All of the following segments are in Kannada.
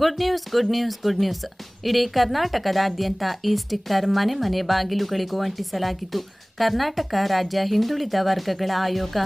Good news good news good news ಇಡೀ ಕರ್ನಾಟಕದಾದ್ಯಂತ ಈ ಸ್ಟಿಕ್ಕರ್ ಮನೆ ಮನೆ ಬಾಗಿಲುಗಳಿಗೂ ಅಂಟಿಸಲಾಗಿದ್ದು, ಕರ್ನಾಟಕ ರಾಜ್ಯ ಹಿಂದುಳಿದ ವರ್ಗಗಳ ಆಯೋಗ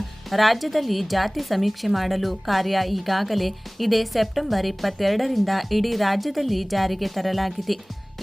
ರಾಜ್ಯದಲ್ಲಿ ಜಾತಿ ಸಮೀಕ್ಷೆ ಮಾಡಲು ಕಾರ್ಯ ಈಗಾಗಲೇ ಇದೇ ಸೆಪ್ಟೆಂಬರ್ ಇಪ್ಪತ್ತೆರಡರಿಂದ ಇಡೀ ರಾಜ್ಯದಲ್ಲಿ ಜಾರಿಗೆ ತರಲಾಗಿದೆ.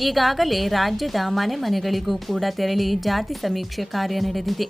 ಈಗಾಗಲೇ ರಾಜ್ಯದ ಮನೆ ಮನೆಗಳಿಗೂ ಕೂಡ ತೆರಳಿ ಜಾತಿ ಸಮೀಕ್ಷೆ ಕಾರ್ಯ ನಡೆದಿದೆ.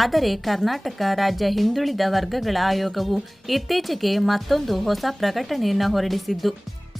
ಆದರೆ ಕರ್ನಾಟಕ ರಾಜ್ಯ ಹಿಂದುಳಿದ ವರ್ಗಗಳ ಆಯೋಗವು ಇತ್ತೀಚೆಗೆ ಮತ್ತೊಂದು ಹೊಸ ಪ್ರಕಟಣೆಯನ್ನು ಹೊರಡಿಸಿದ್ದು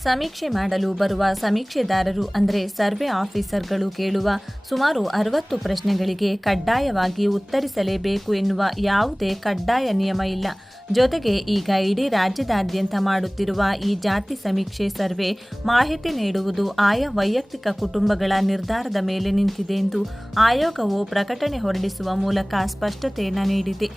ಸಮೀಕ್ಷೆ ಮಾಡಲು ಬರುವ ಸಮೀಕ್ಷೆದಾರರು ಅಂದರೆ ಸರ್ವೆ ಆಫೀಸರ್ಗಳು ಕೇಳುವ ಸುಮಾರು ಅರವತ್ತು ಪ್ರಶ್ನೆಗಳಿಗೆ ಕಡ್ಡಾಯವಾಗಿ ಉತ್ತರಿಸಲೇಬೇಕು ಎನ್ನುವ ಯಾವುದೇ ಕಡ್ಡಾಯ ನಿಯಮ ಇಲ್ಲ. ಜೊತೆಗೆ ಈಗ ಇಡೀ ರಾಜ್ಯದಾದ್ಯಂತ ಮಾಡುತ್ತಿರುವ ಈ ಜಾತಿ ಸಮೀಕ್ಷೆ ಸರ್ವೆ ಮಾಹಿತಿ ನೀಡುವುದು ಆಯಾ ವೈಯಕ್ತಿಕ ಕುಟುಂಬಗಳ ನಿರ್ಧಾರದ ಮೇಲೆ ನಿಂತಿದೆ ಎಂದು ಆಯೋಗವು ಪ್ರಕಟಣೆ ಹೊರಡಿಸುವ ಮೂಲಕ ಸ್ಪಷ್ಟತೆಯನ್ನು ನೀಡಿದೆ.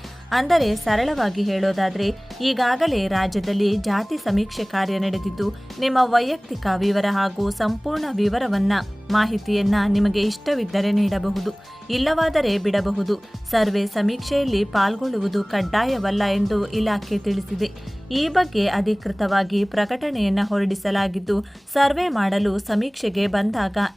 ಅಂದರೆ ಸರಳವಾಗಿ ಹೇಳೋದಾದರೆ ಈಗಾಗಲೇ ರಾಜ್ಯದಲ್ಲಿ ಜಾತಿ ಸಮೀಕ್ಷೆ ಕಾರ್ಯ ನಡೆದಿದ್ದು ನಿಮ್ಮ ವೈಯಕ್ತಿಕ ವಿವರ ಹಾಗೂ ಸಂಪೂರ್ಣ ವಿವರವನ್ನ ಮಾಹಿತಿಯನ್ನ ನಿಮಗೆ ಇಷ್ಟವಿದ್ದರೆ ನೀಡಬಹುದು. ಇಲ್ಲವಾದರೆ ಬಿಡಬಹುದು. ಸರ್ವೆ ಸಮೀಕ್ಷೆಯಲ್ಲಿ ಪಾಲ್ಗೊಳ್ಳುವುದು ಕಡ್ಡಾಯವಲ್ಲ ಎಂದು ಇಲಾಖೆ ತಿಳಿಸಿದೆ. ಈ ಬಗ್ಗೆ ಅಧಿಕೃತವಾಗಿ ಪ್ರಕಟಣೆಯನ್ನು ಹೊರಡಿಸಲಾಗಿದ್ದು, ಸರ್ವೆ ಮಾಡಲು ಸಮೀಕ್ಷೆಗೆ ಬಂದಾಗ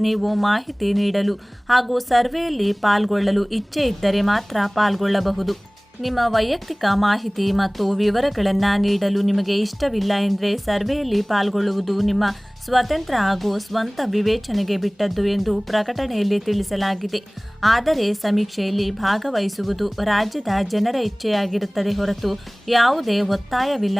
ನೀವು ಮಾಹಿತಿ ನೀಡಲು ಹಾಗೂ ಸರ್ವೆಯಲ್ಲಿ ಪಾಲ್ಗೊಳ್ಳಲು ಇಚ್ಛೆ ಇದ್ದರೆ ಮಾತ್ರ ಪಾಲ್ಗೊಳ್ಳಬಹುದು. ನಿಮ್ಮ ವೈಯಕ್ತಿಕ ಮಾಹಿತಿ ಮತ್ತು ವಿವರಗಳನ್ನು ನೀಡಲು ನಿಮಗೆ ಇಷ್ಟವಿಲ್ಲ ಎಂದರೆ ಸರ್ವೆಯಲ್ಲಿ ಪಾಲ್ಗೊಳ್ಳುವುದು ನಿಮ್ಮ ಸ್ವತಂತ್ರ ಹಾಗೂ ಸ್ವಂತ ವಿವೇಚನೆಗೆ ಬಿಟ್ಟದ್ದು ಎಂದು ಪ್ರಕಟಣೆಯಲ್ಲಿ ತಿಳಿಸಲಾಗಿದೆ. ಆದರೆ ಸಮೀಕ್ಷೆಯಲ್ಲಿ ಭಾಗವಹಿಸುವುದು ರಾಜ್ಯದ ಜನರ ಇಚ್ಛೆಯಾಗಿರುತ್ತದೆ ಹೊರತು ಯಾವುದೇ ಒತ್ತಾಯವಿಲ್ಲ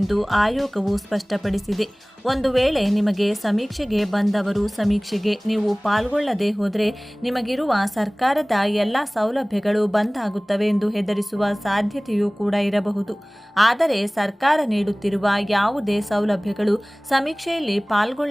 ಎಂದು ಆಯೋಗವು ಸ್ಪಷ್ಟಪಡಿಸಿದೆ. ಒಂದು ವೇಳೆ ನಿಮಗೆ ಸಮೀಕ್ಷೆಗೆ ಬಂದವರು ಸಮೀಕ್ಷೆಗೆ ನೀವು ಪಾಲ್ಗೊಳ್ಳದೆ ಹೋದರೆ ನಿಮಗಿರುವ ಸರ್ಕಾರದ ಎಲ್ಲ ಸೌಲಭ್ಯಗಳು ಬಂದಾಗುತ್ತವೆ ಎಂದು ಹೆದರಿಸುವ ಸಾಧ್ಯತೆಯೂ ಕೂಡ ಇರಬಹುದು. ಆದರೆ ಸರ್ಕಾರ ನೀಡುತ್ತಿರುವ ಯಾವುದೇ ಸೌಲಭ್ಯಗಳು ಸಮೀಕ್ಷೆಯಲ್ಲಿ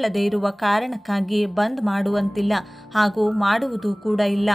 ಪಾಲ್ಗೊಳ್ಳದೇ ಇರುವ ಕಾರಣಕ್ಕಾಗಿ ಬಂದ್ ಮಾಡುವಂತಿಲ್ಲ ಹಾಗೂ ಮಾಡುವುದು ಕೂಡ ಇಲ್ಲ.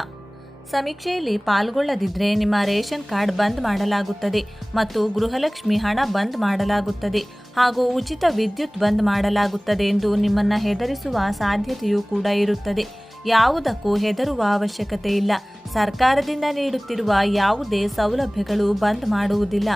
ಸಮೀಕ್ಷೆಯಲ್ಲಿ ಪಾಲ್ಗೊಳ್ಳದಿದ್ದರೆ ನಿಮ್ಮ ರೇಷನ್ ಕಾರ್ಡ್ ಬಂದ್ ಮಾಡಲಾಗುತ್ತದೆ ಮತ್ತು ಗೃಹಲಕ್ಷ್ಮಿ ಹಣ ಬಂದ್ ಮಾಡಲಾಗುತ್ತದೆ ಹಾಗೂ ಉಚಿತ ವಿದ್ಯುತ್ ಬಂದ್ ಮಾಡಲಾಗುತ್ತದೆ ಎಂದು ನಿಮ್ಮನ್ನು ಹೆದರಿಸುವ ಸಾಧ್ಯತೆಯೂ ಕೂಡ ಇರುತ್ತದೆ. ಯಾವುದಕ್ಕೂ ಹೆದರುವ ಅವಶ್ಯಕತೆ ಇಲ್ಲ. ಸರ್ಕಾರದಿಂದ ನೀಡುತ್ತಿರುವ ಯಾವುದೇ ಸೌಲಭ್ಯಗಳು ಬಂದ್ ಮಾಡುವುದಿಲ್ಲ.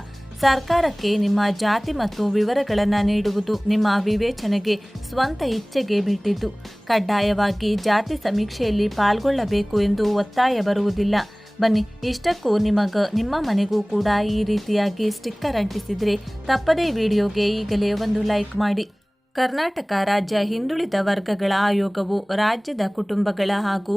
ಸರ್ಕಾರಕ್ಕೆ ನಿಮ್ಮ ಜಾತಿ ಮತ್ತು ವಿವರಗಳನ್ನು ನೀಡುವುದು ನಿಮ್ಮ ವಿವೇಚನೆಗೆ ಸ್ವಂತ ಇಚ್ಛೆಗೆ ಬಿಟ್ಟಿದ್ದು. ಕಡ್ಡಾಯವಾಗಿ ಜಾತಿ ಸಮೀಕ್ಷೆಯಲ್ಲಿ ಪಾಲ್ಗೊಳ್ಳಬೇಕು ಎಂದು ಒತ್ತಾಯ ಬರುವುದಿಲ್ಲ. ಬನ್ನಿ, ಇಷ್ಟಕ್ಕೂ ನಿಮಗ ನಿಮ್ಮ ಮನೆಗೂ ಕೂಡ ಈ ರೀತಿಯಾಗಿ ಸ್ಟಿಕ್ಕರ್ ಅಂಟಿಸಿದರೆ ತಪ್ಪದೇ ವಿಡಿಯೋಗೆ ಈಗಲೇ ಒಂದು ಲೈಕ್ ಮಾಡಿ. ಕರ್ನಾಟಕ ರಾಜ್ಯ ಹಿಂದುಳಿದ ವರ್ಗಗಳ ಆಯೋಗವು ರಾಜ್ಯದ ಕುಟುಂಬಗಳ ಹಾಗೂ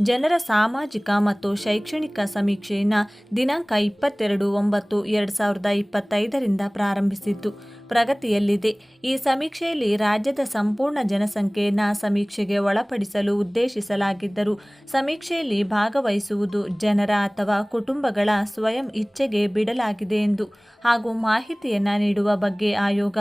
ಜನರ ಸಾಮಾಜಿಕ ಮತ್ತು ಶೈಕ್ಷಣಿಕ ಸಮೀಕ್ಷೆಯನ್ನು ದಿನಾಂಕ ಇಪ್ಪತ್ತೆರಡು ಒಂಬತ್ತು ಎರಡು ಸಾವಿರದ ಇಪ್ಪತ್ತೈದರಿಂದ ಪ್ರಾರಂಭಿಸಿದ್ದು ಪ್ರಗತಿಯಲ್ಲಿದೆ. ಈ ಸಮೀಕ್ಷೆಯಲ್ಲಿ ರಾಜ್ಯದ ಸಂಪೂರ್ಣ ಜನಸಂಖ್ಯೆಯನ್ನು ಸಮೀಕ್ಷೆಗೆ ಒಳಪಡಿಸಲು ಉದ್ದೇಶಿಸಲಾಗಿದ್ದರೂ ಸಮೀಕ್ಷೆಯಲ್ಲಿ ಭಾಗವಹಿಸುವುದು ಜನರ ಅಥವಾ ಕುಟುಂಬಗಳ ಸ್ವಯಂ ಇಚ್ಛೆಗೆ ಬಿಡಲಾಗಿದೆ ಎಂದು ಹಾಗೂ ಮಾಹಿತಿಯನ್ನು ನೀಡುವ ಬಗ್ಗೆ ಆಯೋಗ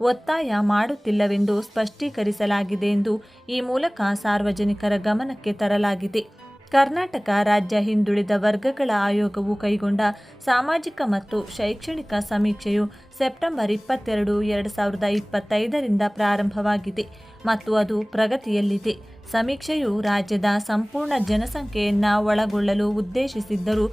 ಒತ್ತಾಯ ಮಾಡುತ್ತಿಲ್ಲವೆಂದು ಸ್ಪಷ್ಟೀಕರಿಸಲಾಗಿದೆ ಎಂದು ಈ ಮೂಲಕ ಸಾರ್ವಜನಿಕರ ಗಮನಕ್ಕೆ ತರಲಾಗಿದೆ. ಕರ್ನಾಟಕ ರಾಜ್ಯ ಹಿಂದುಳಿದ ವರ್ಗಗಳ ಆಯೋಗವು ಕೈಗೊಂಡ ಸಾಮಾಜಿಕ ಮತ್ತು ಶೈಕ್ಷಣಿಕ ಸಮೀಕ್ಷೆಯು ಸೆಪ್ಟೆಂಬರ್ ಇಪ್ಪತ್ತೆರಡು, ಎರಡು ಸಾವಿರದ ಇಪ್ಪತ್ತೈದರಿಂದ ಪ್ರಾರಂಭವಾಗಿದೆ ಮತ್ತು ಅದು ಪ್ರಗತಿಯಲ್ಲಿದೆ. ಸಮೀಕ್ಷೆಯು ರಾಜ್ಯದ ಸಂಪೂರ್ಣ ಜನಸಂಖ್ಯೆಯನ್ನು ಒಳಗೊಳ್ಳಲು ಉದ್ದೇಶಿಸಿದ್ದರೂ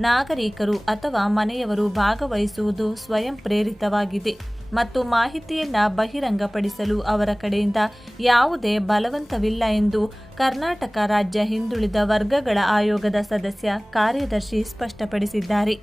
ನಾಗರಿಕರು ಅಥವಾ ಮನೆಯವರು ಭಾಗವಹಿಸುವುದು ಸ್ವಯಂ ಪ್ರೇರಿತವಾಗಿದೆ ಮತ್ತು ಮಾಹಿತಿಯನ್ನು ಬಹಿರಂಗಪಡಿಸಲು ಅವರ ಕಡೆಯಿಂದ ಯಾವುದೇ ಬಲವಂತವಿಲ್ಲ ಎಂದು ಕರ್ನಾಟಕ ರಾಜ್ಯ ಹಿಂದುಳಿದ ವರ್ಗಗಳ ಆಯೋಗದ ಸದಸ್ಯ ಕಾರ್ಯದರ್ಶಿ ಸ್ಪಷ್ಟಪಡಿಸಿದ್ದಾರೆ.